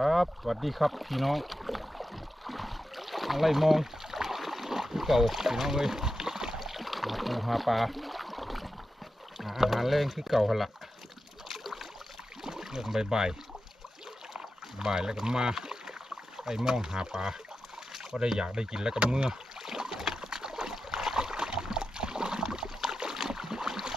ครับสวัสดีครับพี่น้อง อะไรมองที่เก่าพี่น้องเลยมาปูหาปลาหาอาหารแรงที่เก่าหละเรื่องบ่ายๆบ่ายแล้วก็มาไอ้มองหาปลาก็ได้อยากได้กินแล้วก็เมื่อ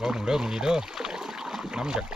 ลองเริ่มนี้เด้อน้ำจาก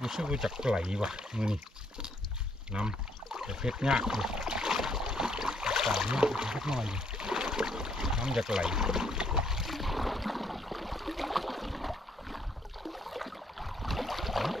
รู้สึกว่าจากไหลว่ะมือนี่ น้ำจะเพชรยากอยู่ตามยากอีกนิดหน่อยอยู่น้ำจากไหล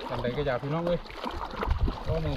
กันใดก็อยากพี่น้องเลยก็มือ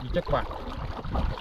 มีจักบาท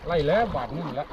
ไล่แล้วบาทนึงแล้ว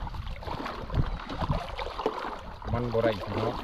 มันบ่ได้พี่น้อง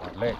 บาทแรก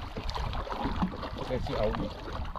เพื่อที่เอาอีก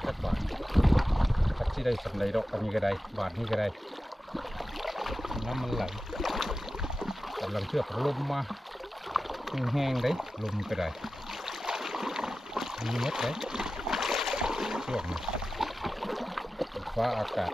จักบาท ได้สำไรดอกอันนี้ก็ได้บาทนี้ก็ได้น้ำมันไหลกำลังเชือกลมมาแห้งๆได้ลมก็ได้มีเม็ดได้ช่วงนี้ฟ้าอากาศ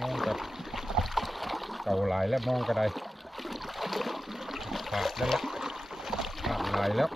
มองกับเก่าหลายแล้วมองก็ได้ขาดแล้วละขาดหลายแล้ว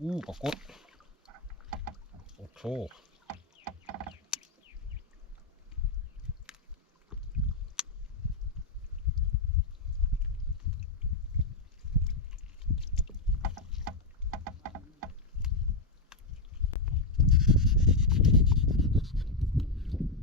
อู้ปรากฏโอ้โห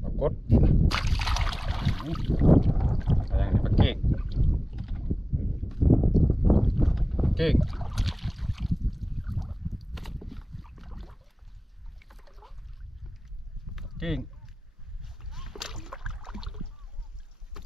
ปรากฏอู้อะไรอย่างนี้ปลาเก่งเก่ง เก่ง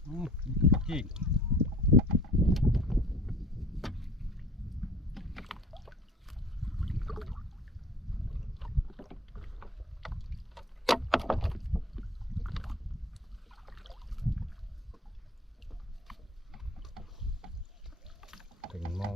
อืมเก่ง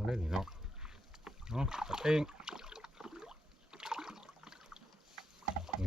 ถึงมองได้หนิเนาะเนาะตะเก่ง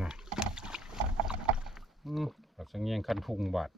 น่ะอืมปักสังเงียงคันทุงบาด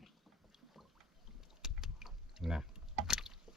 นะ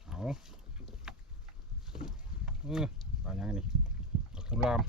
เอาเออปลายังไงนี่ปลากุลาม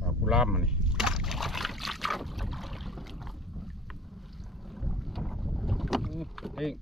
ปลากุลามมันนี่อืมเอง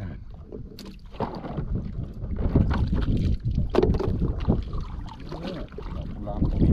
นั่น โอ้ลามตัวนี้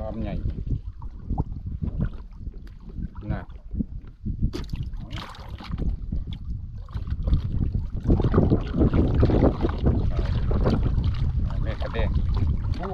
ลามใหญ่น่ะเอาแม่กระแดงโอ้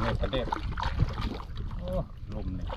แม่กระแดงโอ้ลมเนี่ย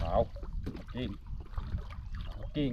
ขาวกิ้ง กิ้ง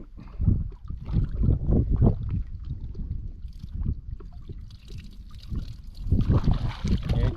กิ้ง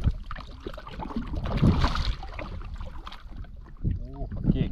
โอ้ปักกิ้ง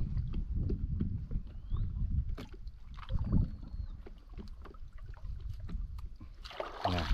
นะ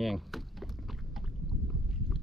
งง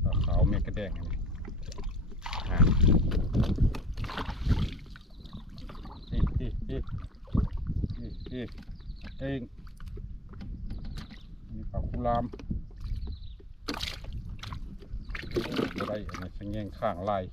ปลาขาวเมฆกระแดงอันนี้อ่าอีอีอีอีอีเอง มีปลามอะไรอันนี้สงแงข้างลาย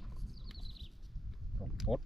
ต้องปด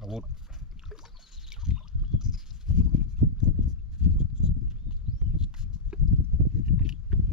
อาวุธ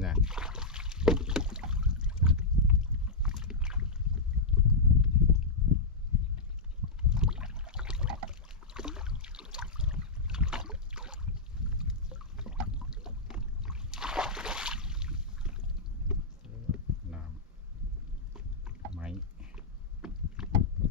นะน้ำไม้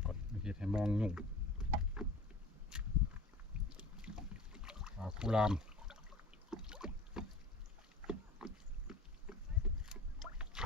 กดไม่คิดให้ม องยุ่งปลาคูราม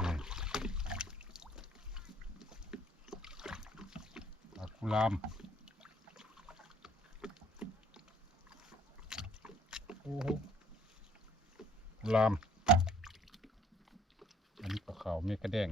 นี่ปลากุลามโอ้โหกุลาม อันนี้ปลาขาวเมฆกระแดง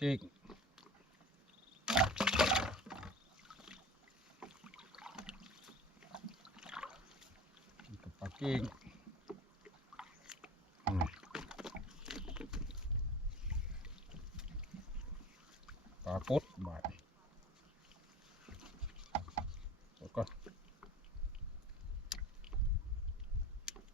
ปล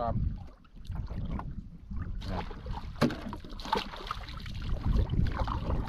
ลาอย่างปลา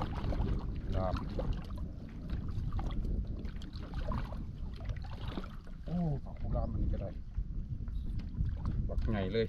กุลามลามโอ้ปลาคูรามอันนี้ก็ได้บักไงเลย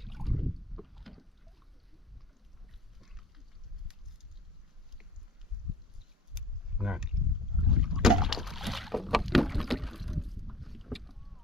นั่น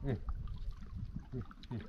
นี่นี่นี่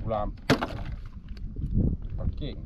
คูราม ปลาเก่ง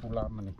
กูลามมันนี่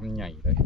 ลามใหญ่เลย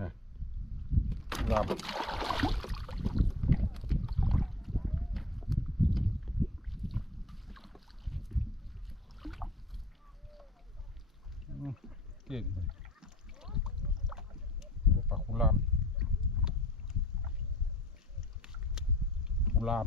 นะลามอืมเก่งเลยปลาคุลามคุลาม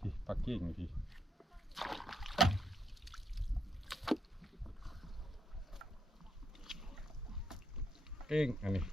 พี่ปลาเก่งพี่ เก่งอันนี้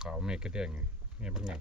ขาวเมฆกระเด้งไงเนี่ยบางอย่าง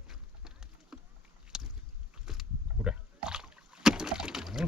พูดอะอื้อ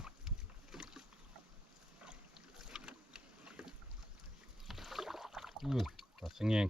อือตัดสงเงง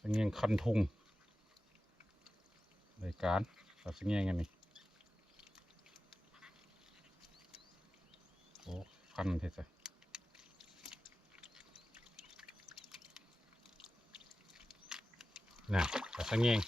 สงเงงคันทุงรายการตัดสงเงงอันนี้โอ้คันเท่ซะ น่ะปลาสังเงง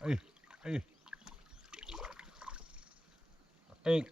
เอ้ยเอ้ยเก้ง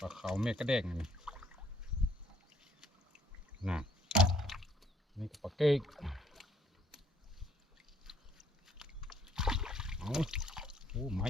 ปลาเขาเมฆกระแดงนนี่นะนี่ปลาเก้งเอาโอ้ไม้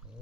โอ้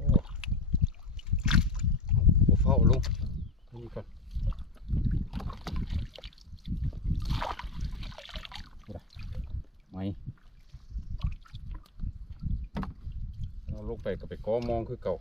หัวเฝ้าลงนี่ก่อนไหมเราลง ไปก็ไปก้อมองคือเก่า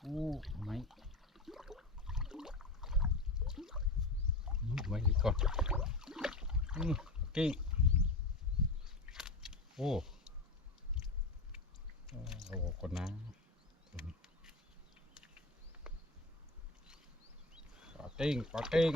โอ้ไหมอืมไหมนี่ก่อนอืมเก่งโอ้โอ้โหคนนะปลาเก้งปลาเก้ง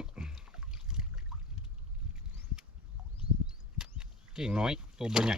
เก่งน้อย ตัวบใหญ่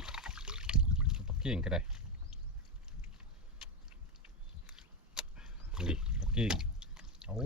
ปลาเก่งก็ได้ดิปลาเก่งโอ้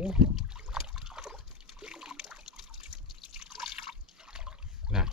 น่ะ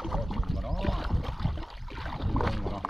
โอ้โหมาเนาะลงมาเนาะ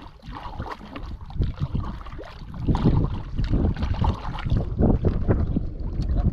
ครับ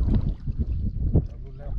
เอารุ่นแล้ว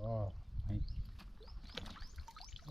อ๋อให้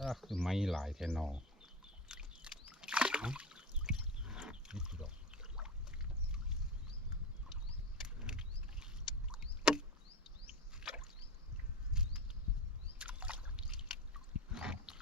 อ่า คือไม้หลายแทนอเอ้านี่คือดอก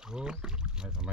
โอ้ไม่ทำไม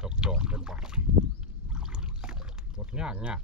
ดอกดอกเป็นบาทกดยากยาก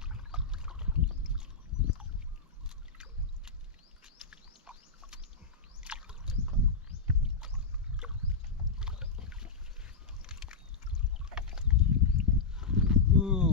อือ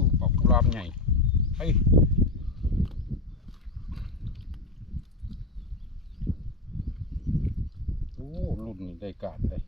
ปอกกุหลาบใหญ่ไปโอ้รุ่นนี้ได้การเลย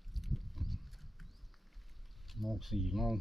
โมงสี่โมง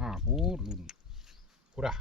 ห้าพูดรุ่นพูดอะ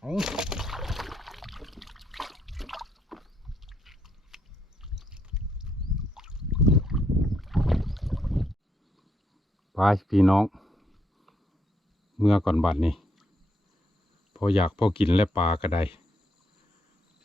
เอาไปพี่น้อง เมื่อก่อนบัดนี้ พออยากพอกินและปลาก็ได้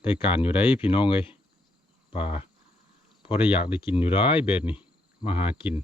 ได้การอยู่ได้พี่น้องเอ้ยปลาพอได้อยากได้กินอยู่ได้เบ็ดนี่มาหากิน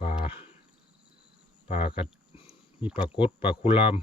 ปลาปลากัดมีปลากดปลาคุลาม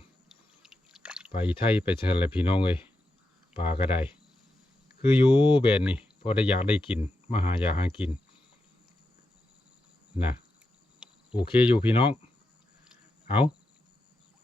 ปลาอีไทยไปเชิญเลยพี่น้องเอ้ยปลาก็ได้คืออยู่เบ็ดนี่พอได้อยากได้กินมาหาอยากหากินนะโอเคอยู่พี่น้องเอา